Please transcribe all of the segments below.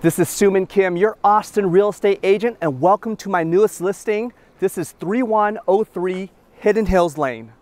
This is Soomin Kim, your Austin real estate agent, and welcome to my newest listing. This is 3103 Hidden Hills Lane.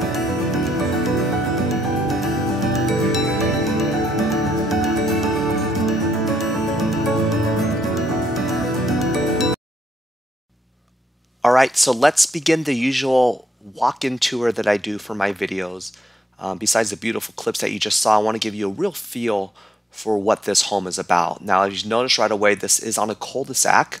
All right, so let's begin the usual walk-in tour that I do for my videos. Um, besides the beautiful clips that you just saw, I want to give you a real feel for what this home is about. Now, as you notice right away, this is on a cul-de-sac.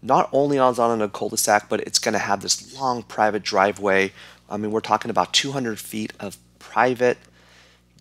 Not only is on a cul-de-sac, but it's going to have this long private driveway. I mean, we're talking about 200 feet of private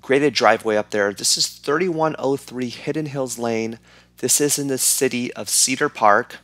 graded driveway up there. This is 3103 Hidden Hills Lane. This is in the city of Cedar Park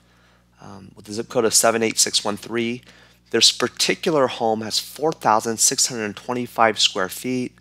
um, with the zip code of 78613. This particular home has 4,625 square feet.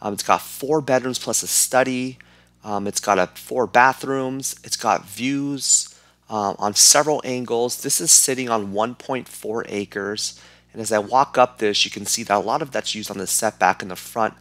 Um, it's got four bedrooms plus a study. Um, it's got a, four bathrooms. It's got views um, on several angles. This is sitting on 1.4 acres. And as I walk up this, you can see that a lot of that's used on the setback in the front.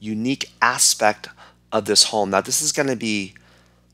Unique aspect of this home. Now, this is going to be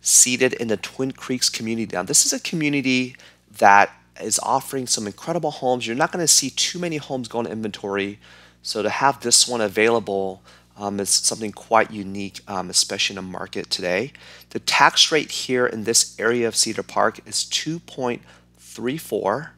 seated in the Twin Creeks community. Now, this is a community that is offering some incredible homes. You're not going to see too many homes go in inventory. So to have this one available um, is something quite unique, um, especially in a market today. The tax rate here in this area of Cedar Park is 2.34.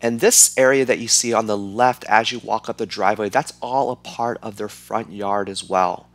And this area that you see on the left as you walk up the driveway, that's all a part of their front yard as well.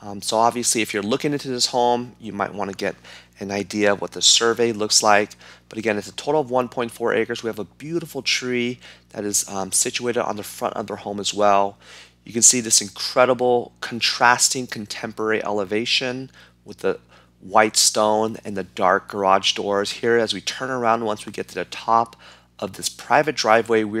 Um, so obviously, if you're looking into this home, you might want to get an idea of what the survey looks like. But again, it's a total of 1.4 acres. We have a beautiful tree that is um, situated on the front of their home as well. You can see this incredible contrasting contemporary elevation with the white stone and the dark garage doors. Here, as we turn around, once we get to the top of this private driveway, we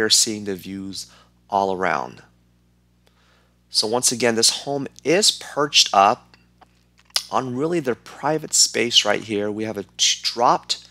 are seeing the views all around. So once again, this home is perched up on really their private space right here. We have a dropped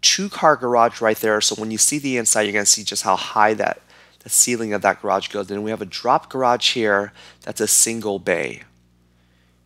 two car garage right there. So when you see the inside, you're going to see just how high that the ceiling of that garage goes. And we have a drop garage here that's a single bay.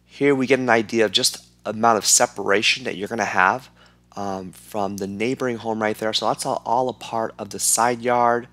Here we get an idea of just amount of separation that you're going to have um, from the neighboring home right there. So that's all, all a part of the side yard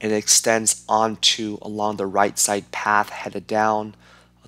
and it extends onto along the right side path headed down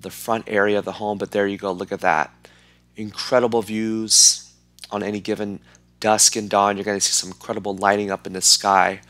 the front area of the home. But there you go, look at that. Incredible views on any given dusk and dawn. You're going to see some incredible lighting up in the sky,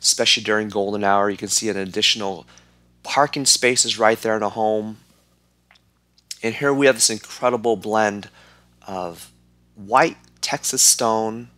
especially during golden hour. You can see an additional parking spaces right there in the home. And here we have this incredible blend of white Texas stone.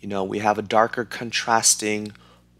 You know, we have a darker contrasting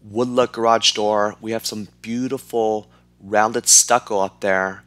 wood look garage door. We have some beautiful rounded stucco up there.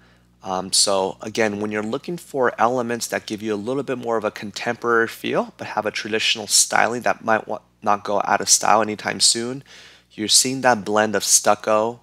Um, so again, when you're looking for elements that give you a little bit more of a contemporary feel, but have a traditional styling that might not go out of style anytime soon, you're seeing that blend of stucco,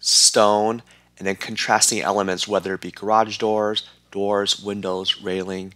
stone, and then contrasting elements, whether it be garage doors, doors, windows, railing.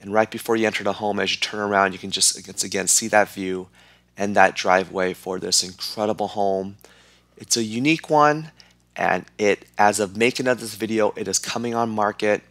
And right before you enter the home, as you turn around, you can just again see that view and that driveway for this incredible home. It's a unique one, and it, as of making of this video, it is coming on market.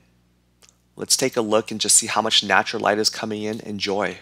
Let's take a look and just see how much natural light is coming in. Enjoy.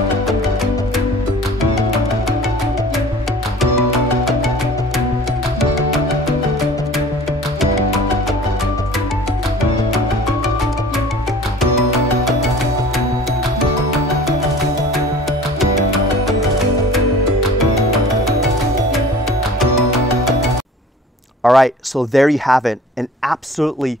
All right, so there you have it, an absolutely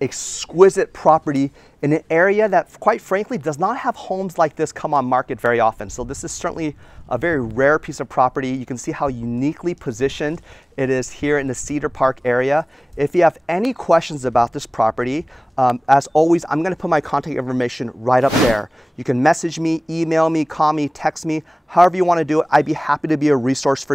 exquisite property in an area that quite frankly does not have homes like this come on market very often. So this is certainly a very rare piece of property. You can see how uniquely positioned it is here in the Cedar Park area. If you have any questions about this property, um, as always, I'm gonna put my contact information right up there. You can message me, email me, call me, text me, however you wanna do it. I'd be happy to be a resource for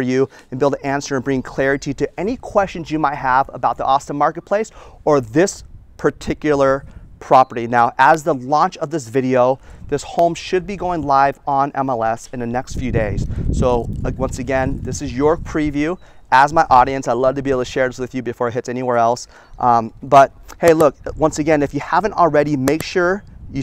you and be able to answer and bring clarity to any questions you might have about the Austin marketplace or this particular property. Now, as the launch of this video, this home should be going live on MLS in the next few days. So once again, this is your preview. As my audience, I'd love to be able to share this with you before it hits anywhere else. Um, but hey, look, once again, if you haven't already, make sure you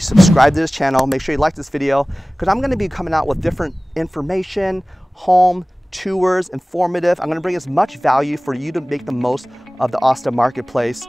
subscribe to this channel. Make sure you like this video because I'm going to be coming out with different information, home, tours, informative. I'm going to bring as much value for you to make the most of the Austin marketplace.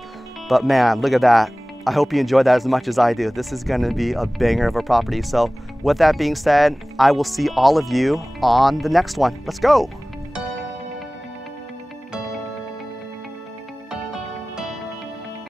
But man, look at that. I hope you enjoy that as much as I do. This is gonna be a banger of a property. So with that being said, I will see all of you on the next one. Let's go.